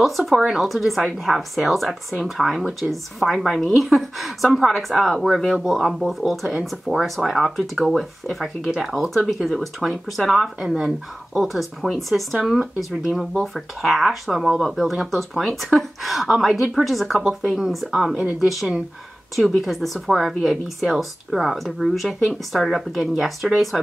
Both Sephora and Ulta decided to have sales at the same time, which is fine by me. Some products uh, were available on both Ulta and Sephora, so I opted to go with if I could get at Ulta because it was 20% off, and then Ulta's point system is redeemable for cash, so I'm all about building up those points. um, I did purchase a couple things um, in addition too because the Sephora VIB sales, uh, the Rouge I think, started up again yesterday. So I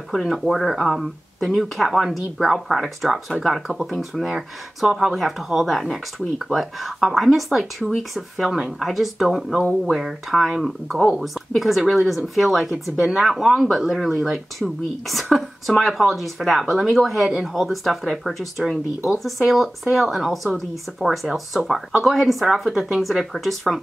put in an order um, the new Kat Von D brow products dropped, so I got a couple things from there. So I'll probably have to haul that next week. But um, I missed like two weeks of filming. I just don't know where time goes because it really doesn't feel like it's been that long, but literally like two weeks. so my apologies for that. But let me go ahead and haul the stuff that I purchased during the Ulta sale, sale and also the Sephora sale so far. I'll go ahead and start off with the things that I purchased from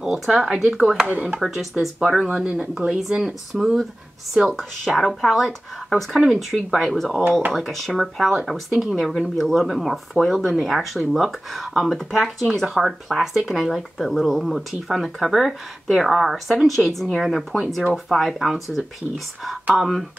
Ulta. I did go ahead and purchase this Butter London Glazen Smooth Silk Shadow Palette. I was kind of intrigued by it. it was all like a shimmer palette. I was thinking they were going to be a little bit more foiled than they actually look. Um, but the packaging is a hard plastic and I like the little motif on the cover. There are seven shades in here and they're 0.05 ounces a piece. Um,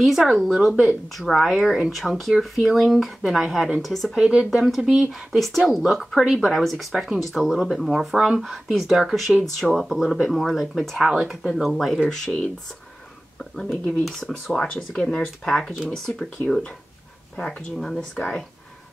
these are a little bit drier and chunkier feeling than I had anticipated them to be. They still look pretty, but I was expecting just a little bit more from. These darker shades show up a little bit more like metallic than the lighter shades. But let me give you some swatches. Again, there's the packaging. It's super cute packaging on this guy.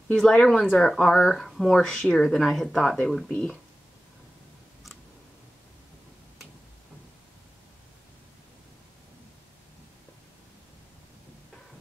These lighter ones are, are more sheer than I had thought they would be.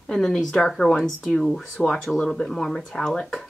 And then these darker ones do swatch a little bit more metallic.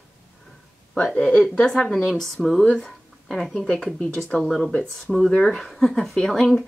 But it does have the name Smooth, and I think they could be just a little bit smoother feeling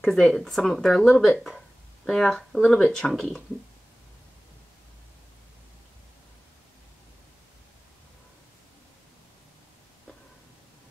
because they some they're a little bit yeah, a little bit chunky.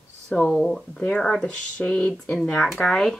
So there are the shades in that guy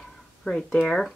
right there.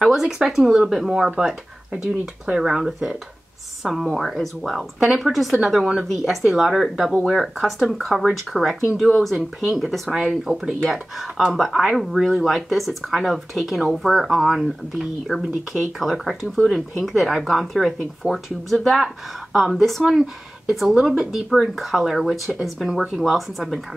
I was expecting a little bit more, but I do need to play around with it some more as well. Then I purchased another one of the Estee Lauder Double Wear Custom Coverage Correcting Duos in pink. This one I didn't open it yet, um, but I really like this. It's kind of taken over on the Urban Decay Color Correcting Fluid in pink that I've gone through, I think, four tubes of that. Um, this one it's a little bit deeper in color, which has been working well since I've been kind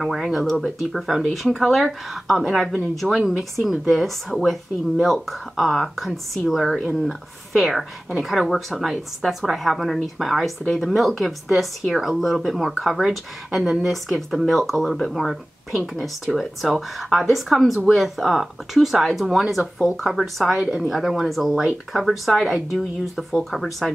of wearing a little bit deeper foundation color. Um, and I've been enjoying mixing this with the Milk uh, concealer in Fair. And it kind of works out nice. That's what I have underneath my eyes today. The Milk gives this here a little bit more coverage. And then this gives the Milk a little bit more pinkness to it. So uh, this comes with uh, two sides. One is a full coverage side and the other one is a light coverage side. I do use the full coverage side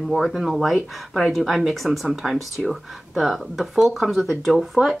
more than the light, but I do I mix them sometimes too. The, the full comes with a doe foot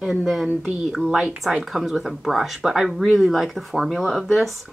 and then the light side comes with a brush, but I really like the formula of this.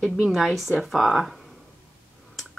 It'd be nice if uh,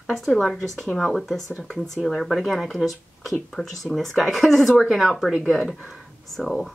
Estee Lauder just came out with this in a concealer, but again, I can just keep purchasing this guy because it's working out pretty good. So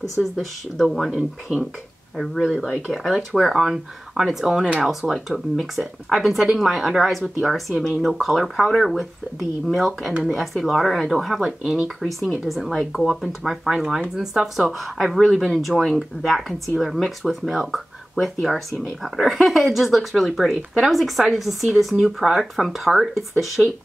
this is the, the one in pink. I really like it. I like to wear it on, on its own and I also like to mix it. I've been setting my under eyes with the RCMA No Color Powder with the Milk and then the Estee Lauder and I don't have like any creasing. It doesn't like go up into my fine lines and stuff. So I've really been enjoying that concealer mixed with Milk with the RCMA powder. it just looks really pretty. Then I was excited to see this new product from Tarte. It's the Shape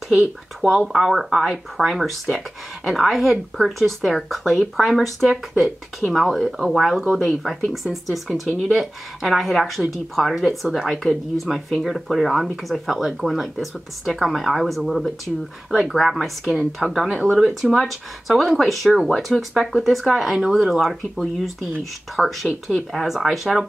Tape 12 Hour Eye Primer Stick. And I had purchased their clay primer stick that came out a while ago. They've, I think, since discontinued it. And I had actually depotted it so that I could use my finger to put it on because I felt like going like this with the stick on my eye was a little bit too, like grabbed my skin and tugged on it a little bit too much. So I wasn't quite sure what to expect with this guy. I know that a lot of people use the Tarte Shape Tape as eyeshadow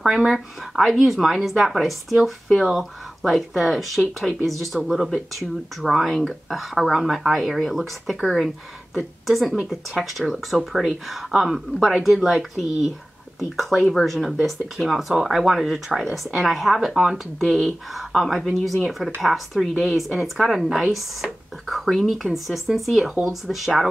primer. I've used mine as that, but I still feel like the Shape Tape is just a little bit too drying uh, around my eye area. It looks thicker and that doesn't make the texture look so pretty. Um, but I did like the the clay version of this that came out so I wanted to try this and I have it on today um, I've been using it for the past three days and it's got a nice creamy consistency it holds the shadow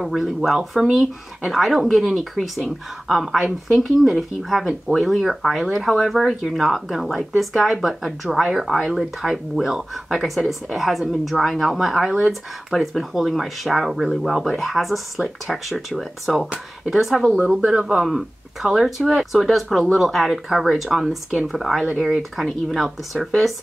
really well for me and I don't get any creasing. Um, I'm thinking that if you have an oilier eyelid however you're not gonna like this guy but a drier eyelid type will. Like I said it hasn't been drying out my eyelids but it's been holding my shadow really well but it has a slick texture to it. So it does have a little bit of um color to it. So it does put a little added coverage on the skin for the eyelid area to kind of even out the surface.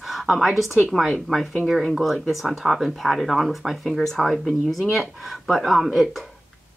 Um, I just take my, my finger and go like this on top and pat it on with my fingers how I've been using it. But um, it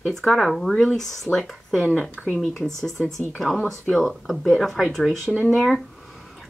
It's got a really slick, thin, creamy consistency. You can almost feel a bit of hydration in there.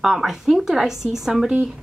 Um, I think, did I see somebody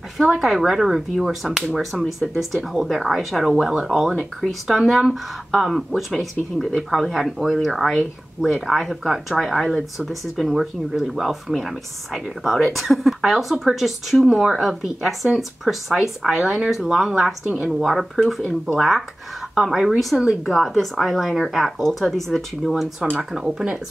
I feel like I read a review or something where somebody said this didn't hold their eyeshadow well at all and it creased on them, um, which makes me think that they probably had an oilier eyelid. I have got dry eyelids, so this has been working really well for me and I'm excited about it. I also purchased two more of the Essence Precise Eyeliners, long lasting and waterproof in black. Um, I recently got this eyeliner at Ulta. These are the two new ones, so I'm not going to open it,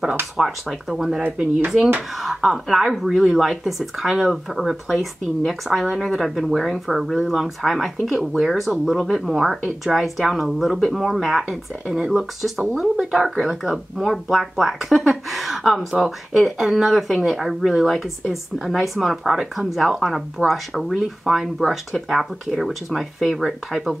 but I'll swatch like the one that I've been using. Um, and I really like this. It's kind of replaced the NYX eyeliner that I've been wearing for a really long time. I think it wears a little bit more. It dries down a little bit more matte, and, and it looks just a little bit darker, like a more black black. um, so it, another thing that I really like is, is a nice amount of product comes out on a brush, a really fine brush tip applicator, which is my favorite type of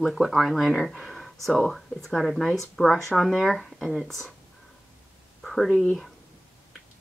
liquid eyeliner. So it's got a nice brush on there and it's pretty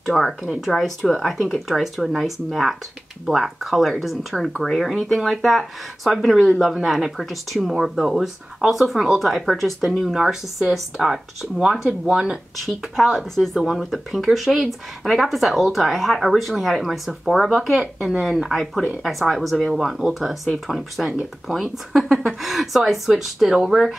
dark and it dries to a, I think it dries to a nice matte black color. It doesn't turn gray or anything like that. So I've been really loving that and I purchased two more of those. Also from Ulta, I purchased the new Narsissist uh, Wanted One Cheek Palette. This is the one with the pinker shades. And I got this at Ulta. I had originally had it in my Sephora bucket and then I put it, I saw it was available on Ulta, save 20% and get the points. so I switched it over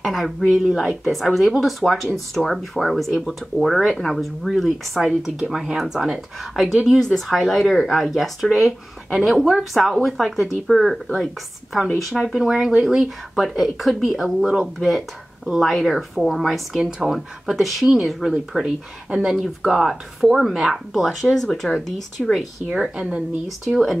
and I really like this. I was able to swatch in store before I was able to order it and I was really excited to get my hands on it. I did use this highlighter uh, yesterday and it works out with like the deeper like foundation I've been wearing lately but it could be a little bit lighter for my skin tone. But the sheen is really pretty. And then you've got four matte blushes which are these two right here and then these two and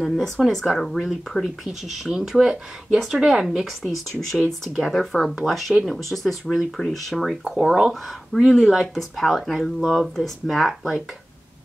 then this one has got a really pretty peachy sheen to it. Yesterday I mixed these two shades together for a blush shade and it was just this really pretty shimmery coral. Really like this palette and I love this matte like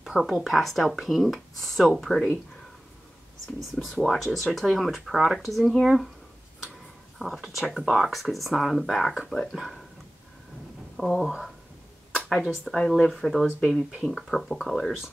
purple pastel pink so pretty Let's give you some swatches. Should I tell you how much product is in here? I'll have to check the box because it's not on the back, but oh, I just, I live for those baby pink purple colors.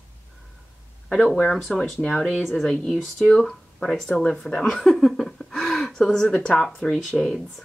I don't wear them so much nowadays as I used to, but I still live for them. so those are the top three shades.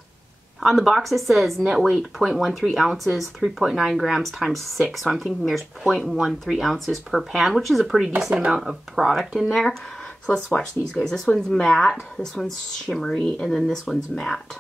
On the box it says net weight 0.13 ounces, 3.9 grams times 6. So I'm thinking there's 0.13 ounces per pan, which is a pretty decent amount of product in there. So let's swatch these guys. This one's matte, this one's shimmery, and then this one's matte.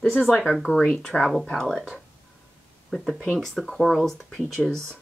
This is like a great travel palette with the pinks, the corals, the peaches.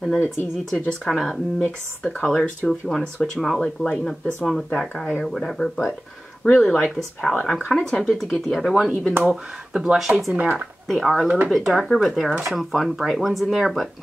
And then it's easy to just kind of mix the colors too if you want to switch them out, like lighten up this one with that guy or whatever. But really like this palette. I'm kind of tempted to get the other one, even though the blush shades in there, they are a little bit darker, but there are some fun bright ones in there. But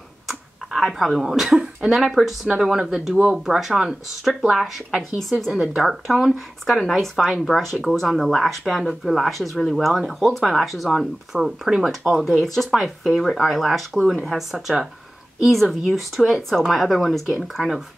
I probably won't. and then I purchased another one of the Duo Brush On Strip Lash Adhesives in the dark tone. It's got a nice fine brush. It goes on the lash band of your lashes really well and it holds my lashes on for pretty much all day. It's just my favorite eyelash glue and it has such a ease of use to it. So my other one is getting kind of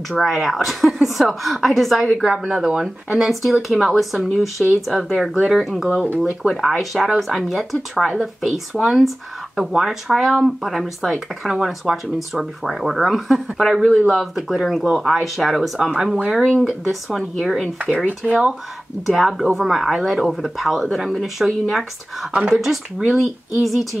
dried out. so I decided to grab another one. And then Stila came out with some new shades of their Glitter and Glow liquid eyeshadows. I'm yet to try the face ones. I want to try them, but I'm just like, I kind of want to swatch them in store before I order them. but I really love the Glitter and Glow eyeshadows. Um, I'm wearing this one here in Fairy Tale, dabbed over my eyelid over the palette that I'm going to show you next. Um, they're just really easy to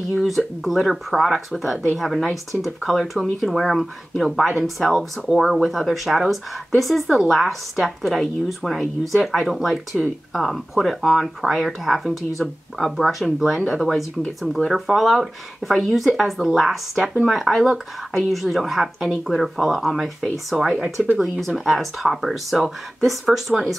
use glitter products with a, they have a nice tint of color to them. You can wear them, you know, by themselves or with other shadows. This is the last step that I use when I use it. I don't like to um, put it on prior to having to use a, a brush and blend, otherwise you can get some glitter fallout. If I use it as the last step in my eye look, I usually don't have any glitter fallout on my face. So I, I typically use them as toppers. So this first one is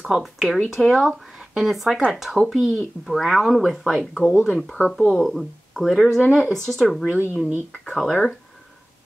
called Fairy Tale and it's like a taupey brown with like gold and purple glitters in it. It's just a really unique color.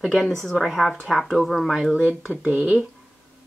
Again, this is what I have tapped over my lid today.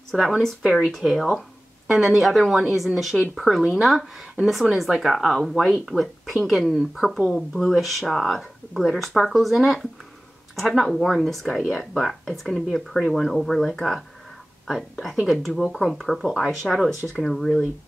So that one is Fairy Tale. And then the other one is in the shade Perlina. And this one is like a, a white with pink and purple bluish uh, glitter sparkles in it. I have not worn this guy yet, but it's going to be a pretty one over like a, a I think a duochrome purple eyeshadow. It's just going to really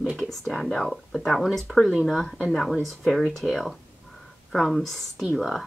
make it stand out. But that one is Perlina and that one is Fairy Tale from Stila.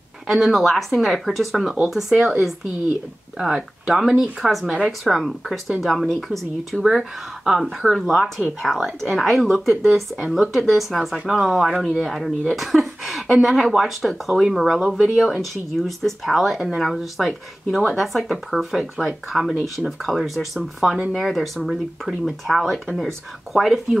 And then the last thing that I purchased from the Ulta sale is the uh, Dominique Cosmetics from Christen Dominique, who's a YouTuber, um, her latte palette. And I looked at this and looked at this and I was like, no, no, I don't need it. I don't need it. and then I watched a Chloe Morello video and she used this palette. And then I was just like, you know what? That's like the perfect like combination of colors. There's some fun in there. There's some really pretty metallic and there's quite a few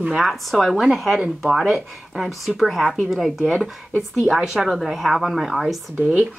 mattes. So I went ahead and bought it and I'm super happy that I did. It's the eyeshadow that I have on my eyes today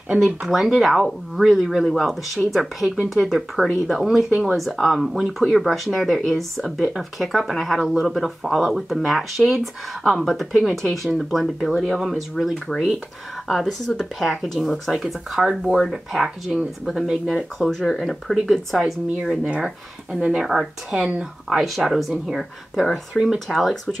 and they blend it out really, really well. The shades are pigmented, they're pretty. The only thing was um, when you put your brush in there, there is a bit of kick up and I had a little bit of fallout with the matte shades, um, but the pigmentation, and the blendability of them is really great. Uh, this is what the packaging looks like. It's a cardboard packaging with a magnetic closure and a pretty good size mirror in there. And then there are 10 eyeshadows in here. There are three metallics, which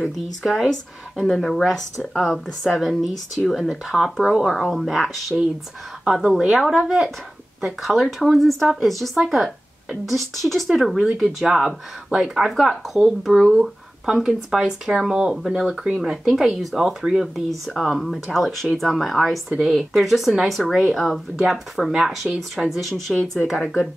are these guys, and then the rest of the seven, these two and the top row are all matte shades. Uh, the layout of it, the color tones and stuff is just like a, just she just did a really good job. Like I've got cold brew, pumpkin spice, caramel, vanilla cream, and I think I used all three of these um, metallic shades on my eyes today. There's just a nice array of depth for matte shades, transition shades. They got a good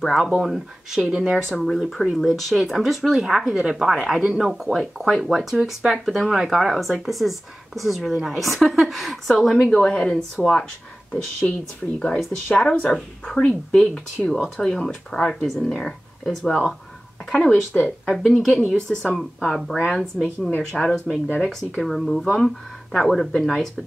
brow bone shade in there, some really pretty lid shades. I'm just really happy that I bought it. I didn't know quite quite what to expect, but then when I got it, I was like, this is this is really nice. so let me go ahead and swatch the shades for you guys. The shadows are pretty big too. I'll tell you how much product is in there as well. Kind of wish that I've been getting used to some uh, brands making their shadows magnetic so you can remove them. That would have been nice, but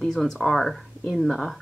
these ones are in the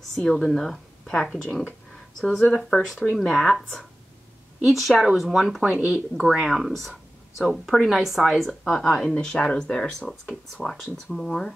sealed in the packaging. So those are the first three mattes. Each shadow is 1.8 grams. So pretty nice size uh, uh, in the shadows there. So let's get swatching some more.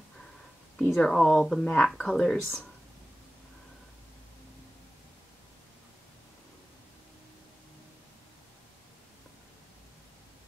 These are all the matte colors.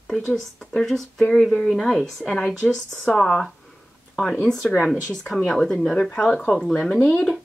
They just they're just very very nice and I just saw on Instagram that she's coming out with another palette called Lemonade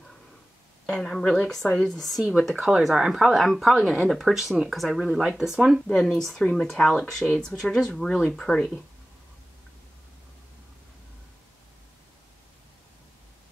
and I'm really excited to see what the colors are. I'm probably I'm probably going to end up purchasing it because I really like this one. Then these three metallic shades which are just really pretty.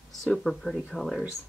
Super pretty colors.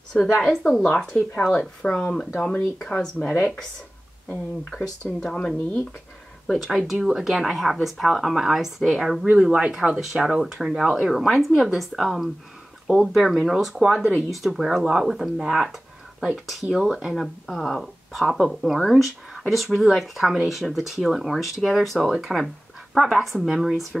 So that is the Latte palette from Dominique Cosmetics and Christen Dominique, which I do, again, I have this palette on my eyes today. I really like how the shadow turned out. It reminds me of this um, old Bare Minerals quad that I used to wear a lot with a matte like teal and a uh, pop of orange. I just really like the combination of the teal and orange together, so it kind of brought back some memories for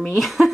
me.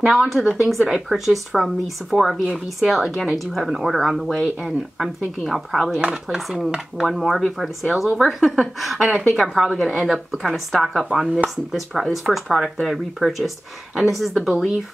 Now onto the things that I purchased from the Sephora VIB sale. Again, I do have an order on the way and I'm thinking I'll probably end up placing one more before the sale's over. and I think I'm probably going to end up kind of stock up on this this, this first product that I repurchased. And this is the Belif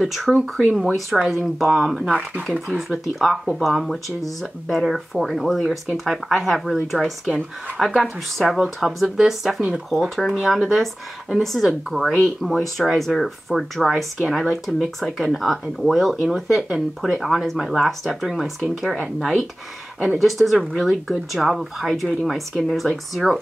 the True Cream Moisturizing Balm, not to be confused with the Aqua Balm, which is better for an oilier skin type. I have really dry skin. I've gone through several tubs of this. Stephanie Nicole turned me onto this, and this is a great moisturizer for dry skin. I like to mix like an, uh, an oil in with it and put it on as my last step during my skincare at night and it just does a really good job of hydrating my skin. There's like zero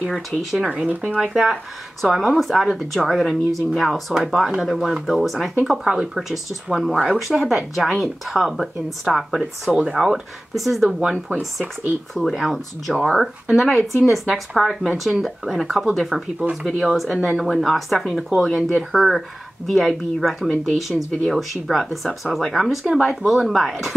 irritation or anything like that. So I'm almost out of the jar that I'm using now. So I bought another one of those and I think I'll probably purchase just one more. I wish they had that giant tub in stock, but it's sold out. This is the 1.68 fluid ounce jar. And then I had seen this next product mentioned in a couple different people's videos. And then when uh, Stephanie Nicole again did her VIB recommendations video, she brought this up. So I was like, I'm just going to bite the bullet and buy it.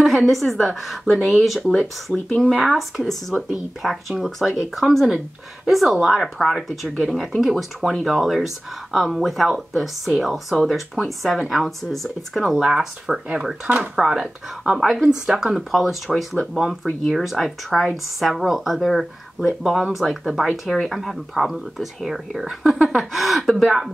and this is the Laneige Lip Sleeping Mask. This is what the packaging looks like. It comes in a, this is a lot of product that you're getting. I think it was $20 um, without the sale. So there's 0.7 ounces. It's going to last forever. Ton of product. Um, I've been stuck on the Paula's Choice Lip Balm for years. I've tried several other lip balms like the By Terry. I'm having problems with this hair here. the,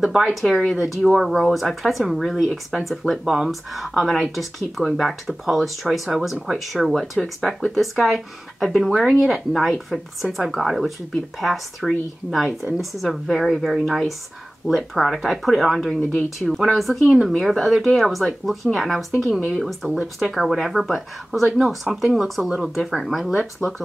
the By Terry, the Dior Rose. I've tried some really expensive lip balms um, and I just keep going back to the Paula's Choice so I wasn't quite sure what to expect with this guy. I've been wearing it at night for since I've got it which would be the past three nights and this is a very very nice lip product. I put it on during the day too. When I was looking in the mirror the other day, I was like looking at and I was thinking maybe it was the lipstick or whatever, but I was like, no, something looks a little different. My lips looked a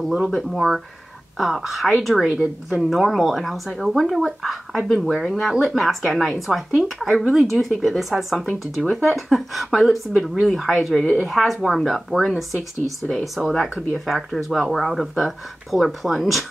little bit more uh, hydrated than normal. And I was like I wonder what I've been wearing that lip mask at night. And so I think I really do think that this has something to do with it. My lips have been really hydrated. It has warmed up. We're in the 60s today so that could be a factor as well. We're out of the polar plunge.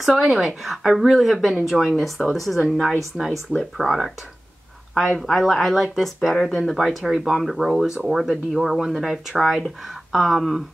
So anyway I really have been enjoying this though. This is a nice nice lip product. I've, I, li I like this better than the By Terry de Rose or the Dior one that I've tried. Um,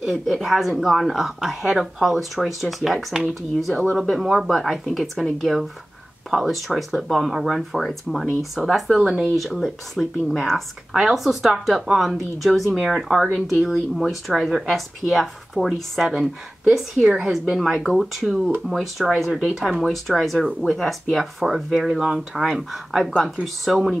it, it hasn't gone ahead of Paula's Choice just yet because I need to use it a little bit more, but I think it's going to give Paula's Choice Lip Balm a run for its money. So that's the Laneige Lip Sleeping Mask. I also stocked up on the Josie Maran Argan Daily Moisturizer SPF 47. This here has been my go-to moisturizer, daytime moisturizer with SPF for a very long time. I've gone through so many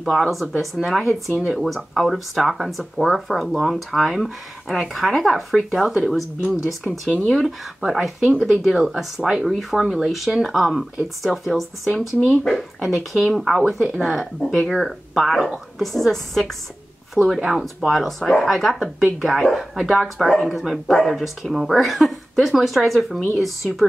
bottles of this and then I had seen that it was out of stock on Sephora for a long time and I kind of got freaked out that it was being discontinued but I think they did a, a slight reformulation. Um, it still feels the same to me and they came out with it in a bigger bottle. This is a six fluid ounce bottle. So I, I got the big guy. My dog's barking because my brother just came over. this moisturizer for me is super,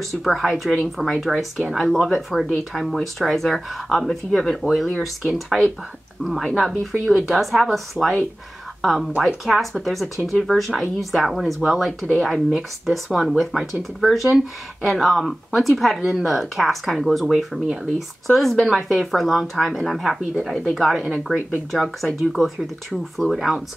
super hydrating for my dry skin. I love it for a daytime moisturizer. Um, if you have an oilier skin type, might not be for you. It does have a slight um, white cast, but there's a tinted version. I use that one as well. Like today, I mixed this one with my tinted version. And um, once you pat it in, the cast kind of goes away for me at least. So this has been my fave for a long time, and I'm happy that I, they got it in a great big jug because I do go through the two fluid ounce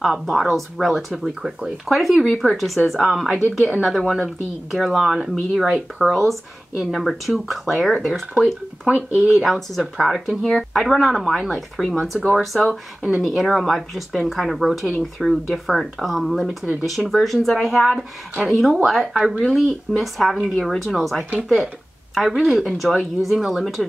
uh, bottles relatively quickly. Quite a few repurchases. Um, I did get another one of the Guerlain Meteorite Pearls in number two Claire. There's 0.88 ounces of product in here. I'd run out of mine like three months ago or so, and in the interim, I've just been kind of rotating through different um, limited edition versions that I had. And you know what? I really miss having the originals. I think that I really enjoy using the limited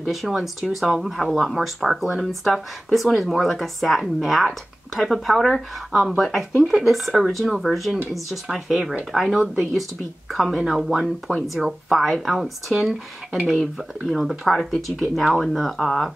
edition ones too. Some of them have a lot more sparkle in them and stuff. This one is more like a satin matte type of powder um, but I think that this original version is just my favorite. I know they used to be come in a 1.05 ounce tin and they've you know the product that you get now in the uh,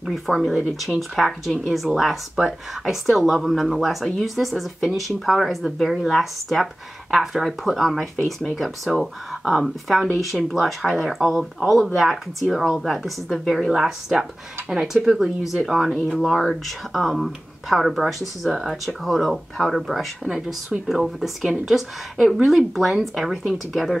reformulated changed packaging is less but I still love them nonetheless. I use this as a finishing powder as the very last step after I put on my face makeup. So um, foundation blush highlighter all of all of that concealer all of that this is the very last step. And I typically use it on a large um, powder brush. This is a, a powder brush and I just sweep it over the skin. It just, it really blends everything together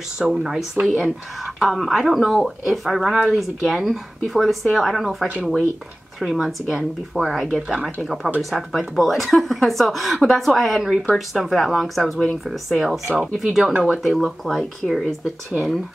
so nicely and um, I don't know if I run out of these again before the sale. I don't know if I can wait three months again before I get them. I think I'll probably just have to bite the bullet. so well, that's why I hadn't repurchased them for that long because I was waiting for the sale. So if you don't know what they look like, here is the tin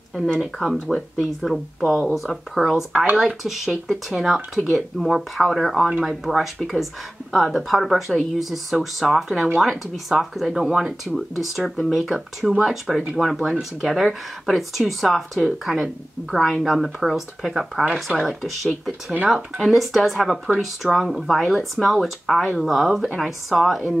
and then it comes with these little balls of pearls. I like to shake the tin up to get more powder on my brush because uh, the powder brush that I use is so soft and I want it to be soft because I don't want it to disturb the makeup too much but I do want to blend it together. But it's too soft to kind of grind on the pearls to pick up product so I like to shake the tin up. And this does have a pretty strong violet smell which I love and I saw in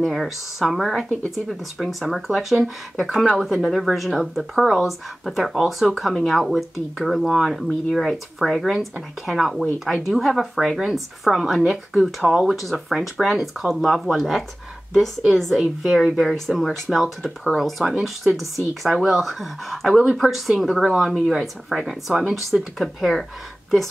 their summer I think it's either the spring summer collection. They're coming out with another version of the pearls but they're also coming out with the Guerlain Meteorites fragrance and I cannot wait. I do have a fragrance from Annick Goutal, which is a French brand. It's called La Violette. This is a very, very similar smell to the pearls, so I'm interested to see because I will, I will be purchasing the Guerlain Meteorites fragrance, so I'm interested to compare this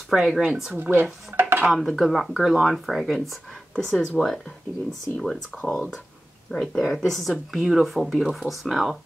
fragrance with um, the Guerlain fragrance. This is what, you can see what it's called right there. This is a beautiful, beautiful smell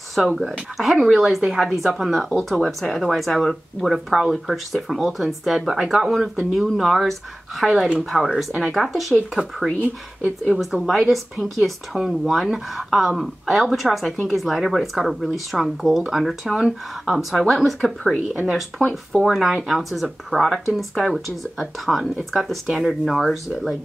so good. I hadn't realized they had these up on the Ulta website, otherwise I would would have probably purchased it from Ulta instead, but I got one of the new NARS highlighting powders, and I got the shade Capri. It, it was the lightest, pinkiest tone one. Um, Albatross I think is lighter, but it's got a really strong gold undertone, um, so I went with Capri, and there's 0.49 ounces of product in this guy, which is a ton. It's got the standard NARS, like,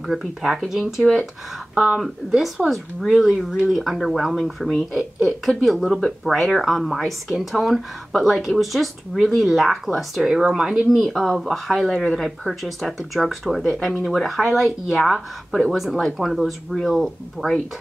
grippy packaging to it. Um, this was really, really underwhelming for me. It, it could be a little bit brighter on my skin tone, but like it was just really lackluster. It reminded me of a highlighter that I purchased at the drugstore that, I mean, it would it highlight? Yeah, but it wasn't like one of those real bright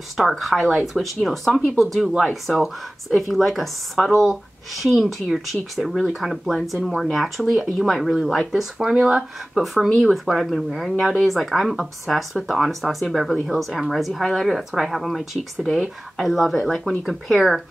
stark highlights, which, you know, some people do like. So if you like a subtle sheen to your cheeks that really kind of blends in more naturally, you might really like this formula. But for me, with what I've been wearing nowadays, like I'm obsessed with the Anastasia Beverly Hills Amrezy highlighter. That's what I have on my cheeks today. I love it. Like when you compare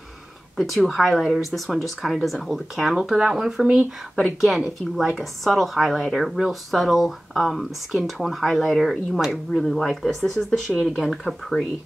the two highlighters. This one just kind of doesn't hold a candle to that one for me. But again, if you like a subtle highlighter, real subtle um, skin tone highlighter, you might really like this. This is the shade, again, Capri.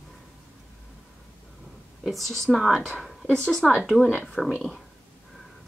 It's just not, it's just not doing it for me.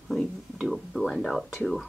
Let me do a blend out too.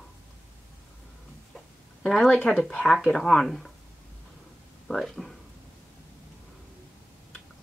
And I like had to pack it on, but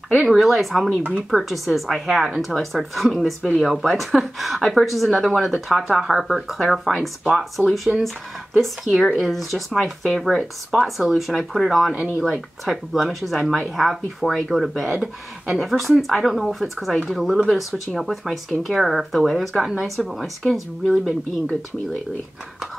I didn't realize how many repurchases I had until I started filming this video, but I purchased another one of the Tata Harper Clarifying Spot Solutions. This here is just my favorite spot solution. I put it on any like type of blemishes I might have before I go to bed. And ever since, I don't know if it's because I did a little bit of switching up with my skincare or if the weather's gotten nicer, but my skin has really been being good to me lately.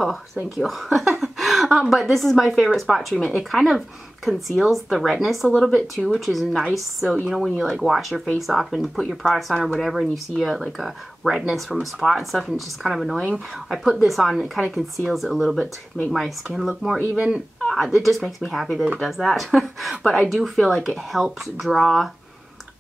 Oh, thank you. um, but this is my favorite spot treatment. It kind of conceals the redness a little bit too, which is nice. So, you know, when you like wash your face off and put your products on or whatever and you see a, like a redness from a spot and stuff and it's just kind of annoying. I put this on and it kind of conceals it a little bit to make my skin look more even. Uh, it just makes me happy that it does that. but I do feel like it helps draw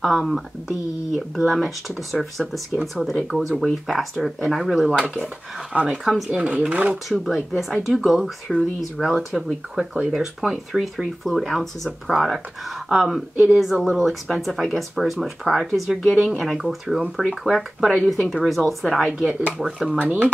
um, the blemish to the surface of the skin so that it goes away faster and I really like it. Um, it comes in a little tube like this. I do go through these relatively quickly. There's 0.33 fluid ounces of product. Um, it is a little expensive I guess for as much product as you're getting and I go through them pretty quick but I do think the results that I get is worth the money.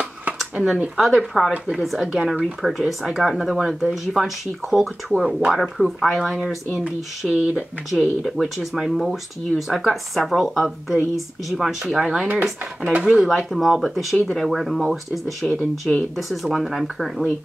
And then the other product that is, again, a repurchase, I got another one of the Givenchy Kohl Couture Waterproof Eyeliners in the shade Jade, which is my most used. I've got several of these Givenchy eyeliners, and I really like them all, but the shade that I wear the most is the shade in Jade. This is the one that I'm currently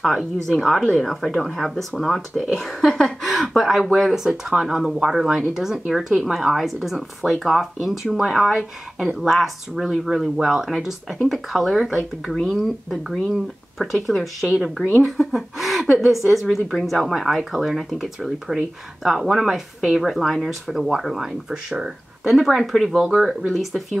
uh, using. Oddly enough, I don't have this one on today. but I wear this a ton on the waterline. It doesn't irritate my eyes. It doesn't flake off into my eye. And it lasts really, really well. And I just, I think the color, like the green, the green particular shade of green that this is really brings out my eye color and I think it's really pretty. Uh, one of my favorite liners for the waterline for sure. Then the brand Pretty Vulgar released a few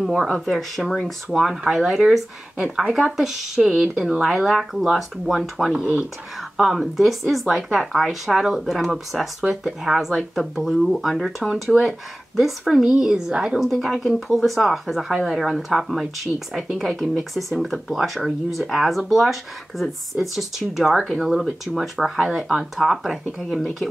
more of their Shimmering Swan highlighters, and I got the shade in Lilac Lust 128. Um, this is like that eyeshadow that I'm obsessed with that has like the blue undertone to it. This for me is, I don't think I can pull this off as a highlighter on the top of my cheeks. I think I can mix this in with a blush or use it as a blush because it's it's just too dark and a little bit too much for a highlight on top, but I think I can make it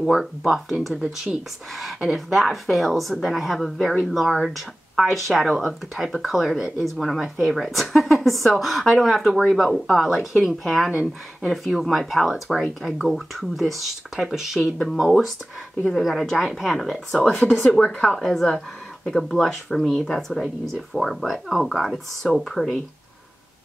work buffed into the cheeks. And if that fails, then I have a very large eyeshadow of the type of color that is one of my favorites. so I don't have to worry about uh, like hitting pan and, in a few of my palettes where I, I go to this type of shade the most because I've got a giant pan of it. So if it doesn't work out as a like a blush for me, that's what I'd use it for. But oh god, it's so pretty.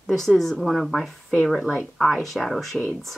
This is one of my favorite like eyeshadow shades.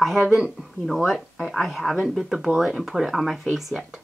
I haven't, you know what, I, I haven't bit the bullet and put it on my face yet.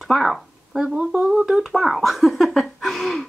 Tomorrow, We'll, we'll, we'll do it tomorrow.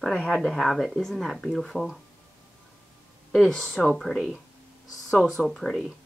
but I had to have it. Isn't that beautiful? It is so pretty. So, so pretty.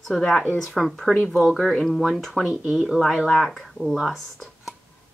So that is from Pretty Vulgar in 128 Lilac Lust.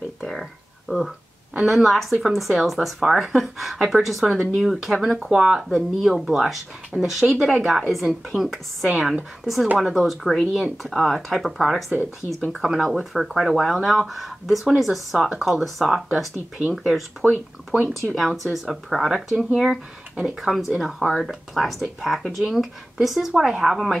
Right there. Ugh. And then lastly from the sales thus far, I purchased one of the new Kevyn Aucoin, the Neo Blush. And the shade that I got is in Pink Sand. This is one of those gradient uh, type of products that he's been coming out with for quite a while now. This one is a so called a Soft Dusty Pink. There's 0.2 ounces of product in here and it comes in a hard plastic packaging. This is what I have on my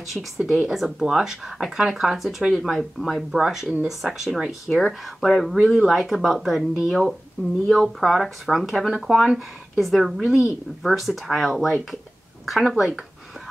cheeks today as a blush. I kind of concentrated my, my brush in this section right here. What I really like about the Neo, Neo products from Kevyn Aucoin is they're really versatile, like kind of like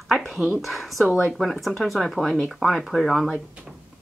I paint, so like when sometimes when I put my makeup on, I put it on like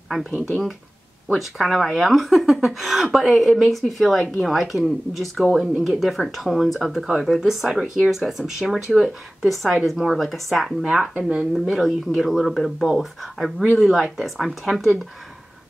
I'm painting which kind of I am. but it, it, makes me feel like, you know, I can just go in and get different tones of the color. This side right here has got some shimmer to it. This side is more of like a satin matte. And then in the middle, you can get a little bit of both. I really like this. I'm tempted.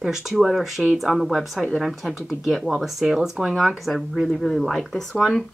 There's two other shades on the website that I'm tempted to get while the sale is going on because I really, really like this one.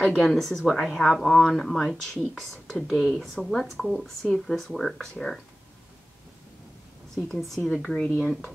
Again, this is what I have on my cheeks today. So let's go see if this works here. So you can see the gradient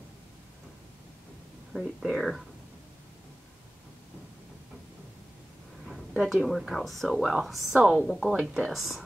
right there. That didn't work out so well. So we'll go like this.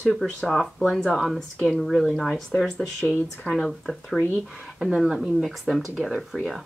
Super soft, blends out on the skin really nice. There's the shades, kind of the three, and then let me mix them together for you.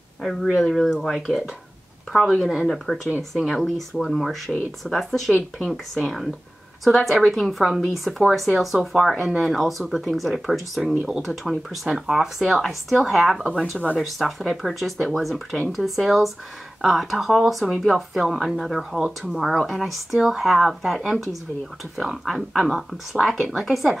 I really, really like it. Probably going to end up purchasing at least one more shade. So that's the shade Pink Sand. So that's everything from the Sephora sale so far and then also the things that I purchased during the Ulta 20% off sale. I still have a bunch of other stuff that I purchased that wasn't pertaining to the sales uh, to haul, so maybe I'll film another haul tomorrow. And I still have that empties video to film. I'm, I'm, uh, I'm slacking. Like I said,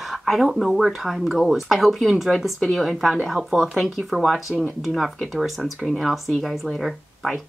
I don't know where time goes. I hope you enjoyed this video and found it helpful. Thank you for watching. Do not forget to wear sunscreen and I'll see you guys later. Bye.